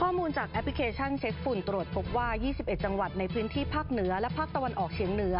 ข้อมูลจากแอปพลิเคชันเช็คฝุ่นตรวจพบว่า 21 จังหวัดในพื้นที่ภาคเหนือและภาคตะวันออกเฉียงเหนือ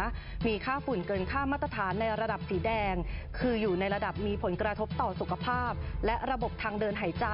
มีค่าฝุ่นเกินค่ามาตรฐานในระดับสีแดง คืออยู่ในระดับมีผลกระทบต่อสุขภาพ และระบบทางเดินหายใจ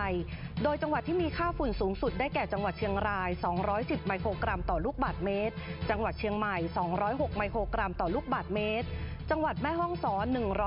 โดยจังหวัดที่มีค่าฝุ่นสูงสุดได้แก่จังหวัดเชียงราย 210 ไมโครกรัมต่อลูกบาศก์เมตร จังหวัดเชียงใหม่ 206 ไมโครกรัมต่อลูกบาศก์เมตร จังหวัดแม่ฮ่องสอน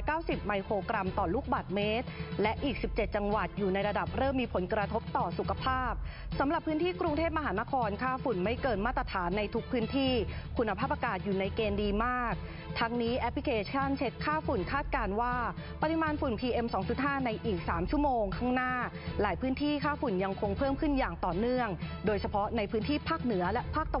190 ไมโครกรัมต่อลูกบาศก์เมตร และอีก 17 จังหวัดอยู่ในระดับเริ่มมีผลกระทบต่อสุขภาพสำหรับพื้นที่กรุงเทพมหานครค่าฝุ่นไม่เกินมาตรฐานในทุกพื้นที่ คุณภาพอากาศอยู่ในเกณฑ์ดีมาก ทั้งนี้แอปพลิเคชันเช็คค่าฝุ่นคาดการว่า ปริมาณฝุ่น PM 2.5 ในอีก 3 ชั่วโมงข้างหน้า หลายพื้นที่ค่าฝุ่นยังคงเพิ่มขึ้นอย่างต่อเนื่อง โดยเฉพาะในพื้นที่ภาคเหนือและภาคตะ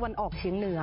วันออกเฉียงเหนือ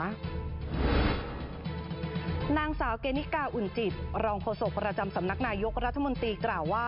นางสาวเกนิกาอุ่นจิต รองโฆษกประจำสำนักนายกรัฐมนตรีกล่าวว่า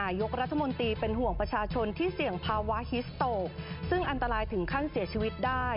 นายกรัฐมนตรีเป็นห่วงประชาชนที่เสี่ยงภาวะฮิสโตก ซึ่งอันตรายถึงขั้นเสียชีวิตได้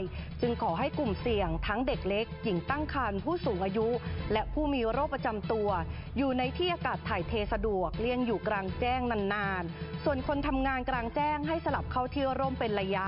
จึงขอให้กลุ่มเสี่ยงทั้งเด็กเล็ก หญิงตั้งครรภ์ผู้สูงอายุ และผู้มีโรคประจำตัว อยู่ในที่อากาศถ่ายเทสะดวกเลี่ยงอยู่กลางแจ้งนานๆ ส่วนคนทำงานกลางแจ้งให้สลับเข้าที่ร่มเป็นระยะ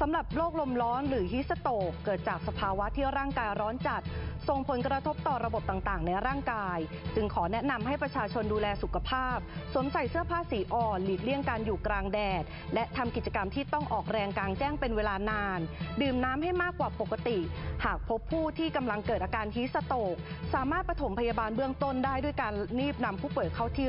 สำหรับโรคลมร้อนหรือฮิสโตกเกิดจากสภาวะที่ร่างกายร้อนจัด ส่งผลกระทบต่อระบบต่างๆ ในร่างกาย จึงขอแนะนำให้ประชาชนดูแลสุขภาพ สวมใส่เสื้อผ้าสีอ่อน หลีกเลี่ยงการอยู่กลางแดด และทำกิจกรรมที่ต้องออกแรงกลางแจ้งเป็นเวลานาน ดื่มน้ำให้มากกว่าปกติ หากพบผู้ที่กำลังเกิดอาการฮิสโตก สามารถปฐมพยาบาลเบื้องต้นได้ด้วยการรีบนำผู้ป่วยเข้าที่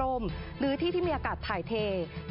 ร่ม หรือที่ที่มีอากาศถ่ายเท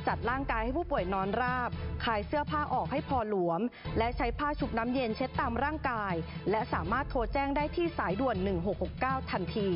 จัดร่างกายให้ผู้ป่วยนอนราบ คลายเสื้อผ้าออกให้พอหลวม และใช้ผ้าชุบน้ำเย็นเช็ดตามร่างกาย และสามารถโทรแจ้งได้ที่สายด่วน 1669 ทันที